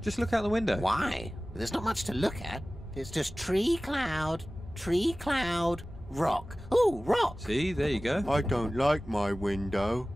Just look out the window. Why? There's not much to look at. It's just tree cloud, tree cloud, rock. Oh, rock. See, there you go. I don't like my window.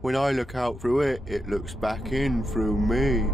When I look out through it, it looks back in through me.